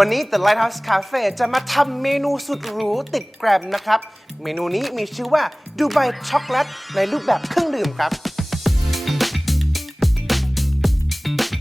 วันนี้ The Lighthouse Cafe จะมาทำเมนูสุดหรูติดแกรมนะครับ เมนูนี้มีชื่อว่าดูไบช็อกโกแลตในรูปแบบเครื่องดื่มครับ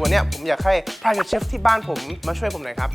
วันนี้ผมอยากให้ private chef ที่บ้านผมมาช่วยผมหน่อยครับ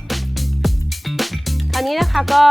อันนี้นะคะก็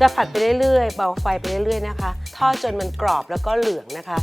จะผัดไปเรื่อยๆ เบาไฟไปเรื่อยๆนะคะ ทอดจนมันกรอบแล้วก็เหลืองนะคะ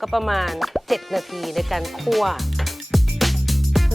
ก็ประมาณ 7 นาทีในการคั่ว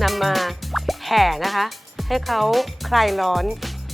นำมา แห่นะคะ ให้เขาคลายร้อน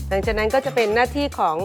หลังจากนั้นก็จะเป็นหน้าที่ของ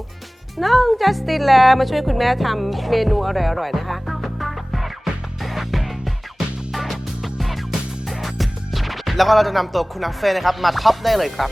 น้องจัสตินแล้วมาช่วยคุณแม่ทำเมนูอร่อยๆนะคะแล้วก็เราจะนำตัวคุนาเฟ่นะครับ มาท็อปได้เลยครับ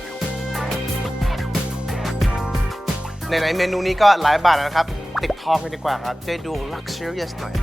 ในไหนเมนูนี้ก็หลายบาทนะครับ ติดทองกันดีกว่าครับจะด้ดู luxurious หน่อย